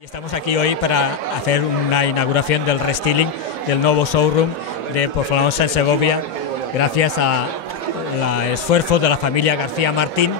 Estamos aquí hoy para hacer una inauguración del restyling del nuevo showroom de Porcelanosa en Segovia, gracias al esfuerzo de la familia García Martín,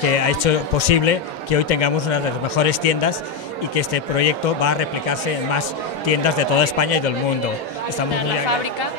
que ha hecho posible que hoy tengamos una de las mejores tiendas y que este proyecto va a replicarse en más tiendas de toda España y del mundo. Estamos en la fábrica,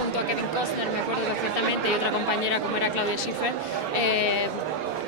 junto a Kevin Costner, me acuerdo perfectamente, y otra compañera como era Claudia Schiffer, eh,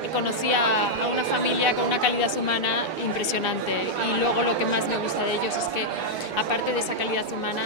conocí a, una familia con una calidad humana impresionante y luego lo que más me gusta de ellos es que aparte de esa calidad humana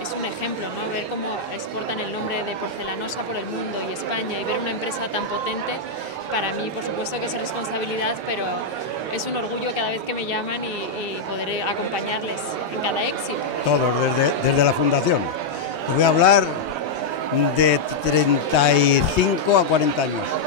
es un ejemplo, ¿no? ver cómo exportan el nombre de porcelanosa por el mundo y España y ver una empresa tan potente, para mí por supuesto que es responsabilidad, pero es un orgullo cada vez que me llaman y, y poder acompañarles en cada éxito. Todos, desde, desde la fundación. voy a hablar de 35 a 40 años.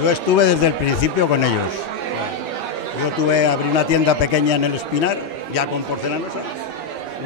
Yo estuve desde el principio con ellos. Yo tuve, abrí una tienda pequeña en el Espinar, ya con porcelanosa.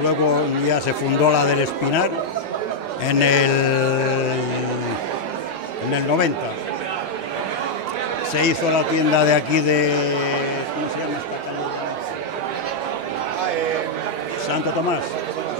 Luego ya se fundó la del Espinar en el, en el 90. Se hizo la tienda de aquí de. ¿Cómo se llama esta calle? Santo Tomás.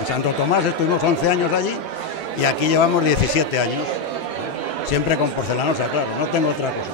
En Santo Tomás estuvimos 11 años allí y aquí llevamos 17 años. Siempre con porcelanosa, claro, no tengo otra cosa.